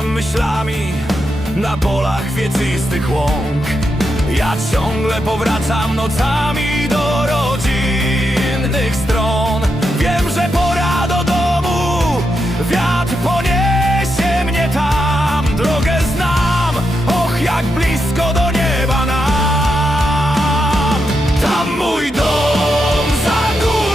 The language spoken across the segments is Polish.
Błąkam myślami na polach wieczystych łąk. Ja ciągle powracam nocami do rodzinnych stron. Wiem, że pora do domu Wiatr poniesie mnie tam. Drogę znam, och jak blisko do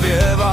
zawiewa